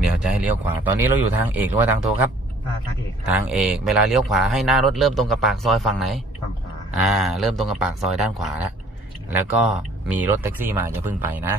เดี๋ยวจะให้เลี้ยวขวา ตอนนี้เราอยู่ทางเอกหรือว่าทางโทครับ อ่าทางเอกครับทางเอก เวลาเลี้ยวขวาให้หน้ารถเริ่มตรงกับปากซอยฝั่งไหน ฝั่งขวาอ่า เริ่มตรงกับปากซอยด้านขวาแล้วแล้วก็มีรถแท็กซี่มาอย่าเพิ่งไปนะ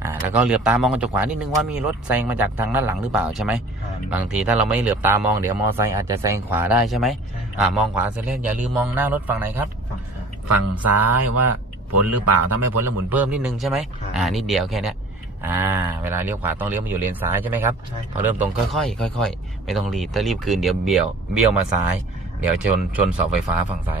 อ่า แล้วก็เหลือบตามองกระจกขวานิดนึงว่ามีรถแซงมาจากทางด้านหลังหรือเปล่าใช่ไหมครับบางทีถ้าเราไม่เหลือบตามองเดี๋ยวมอไซค์อาจจะแซงขวาได้ใช่ไหมใช่คอ่ารับมองขวาเสร็จแล้วอย่าลืมมองหน้ารถฝั่งไหนครับ ฝั่งซ้าย ฝั่งซ้ายว่าพ้นหรือเปล่าถ้าไม่พ้นแล้วหมุนเพิ่มนิดนึงใช่ไหมครับ อ่า นิดเดียวแค่เนี้ย อ่า เวลาเลี้ยวขวาต้องเลี้ยวมาอยู่เลนซ้ายใช่ไหมครับใช่คพรัอบเริ่มตรงค่อยๆค่อยๆไม่ต้องรีบถ้ารีบคืนเดี๋ยวเบี้ยวเบี้ยวมาซ้าย เดี๋ยวชนชนเสาไฟฟ้าฝั่งซ้าย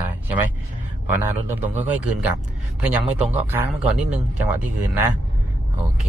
ได้ใช่ไหมพอหน้ารถเริ่มตรงค่อยๆคืนกลับ ถ้ายังไม่ตรงก็ค้างมันก่อนนิดนึงจังหวะที่คืนนะโอเค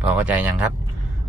พอเข้าใจยังครับ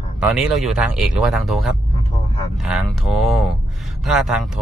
ครับตอนนี้เราอยู่ทางเอกหรือว่าทางโทครับต้องโทรครับทางโท ถ้าทางโท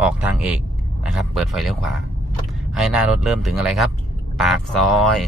ออกทางเอกนะครับ เปิดไฟเลี้ยวขวา ให้หน้ารถเริ่มถึงอะไรครับ ปากซอย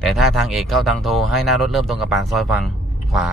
แต่ถ้าทางเอกเข้าทางโทให้หน้ารถเริ่มตรงกับปากซอยฝั่งขวา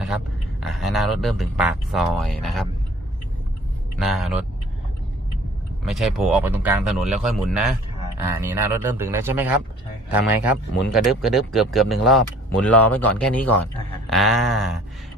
นะครับอะให้หน้ารถเริ่มถึงปากซอยนะครับ หน้ารถ ไม่ใช่โผล่ออกไปตรงกลางถนนแล้วค่อยหมุนนะครับอ่านี่หน้ารถเริ่มถึงแล้วใช่ไหมครับใช่ครับทำไงครับหมุนกระดึบกระดึบเกือบเกือบหนึ่งรอบหมุนรอไว้ก่อนแค่นี้ก่อน อ่าฮะอ่า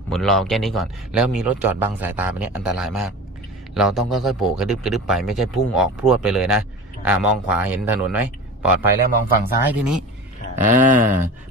หมุนรอแค่นี้ก่อน แล้วมีรถจอดบังสายตาไปเนี้ยอันตรายมาก เราต้องค่อยๆโผล่กระดึบกระดึบไปไม่ใช่พุ่งออกพรวดไปเลยนะอ่ามองขวาเห็นถนนไหมปลอดภัยแล้วมองฝั่งซ้ายทีนี้ครับ อ่า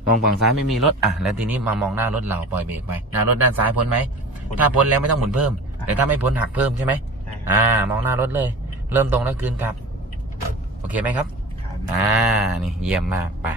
มองฝั่งซ้ายไม่มีรถอะแล้วทีนี้มามองหน้ารถเราปล่อยเบรกไปหน้ารถด้านซ้ายพ้นไหมถ้าพ้นแล้วไม่ต้องหมุนเพิ่ม แต่ถ้าไม่พ้นหักเพิ่มใช่ไหมใช่ครับอ่า มองหน้ารถเลย เริ่มตรงแล้วคืนกลับ โอเคไหมครับ ครับ อ่า นี่เยี่ยมมากไป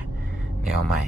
เดี๋ยวเอาใหม่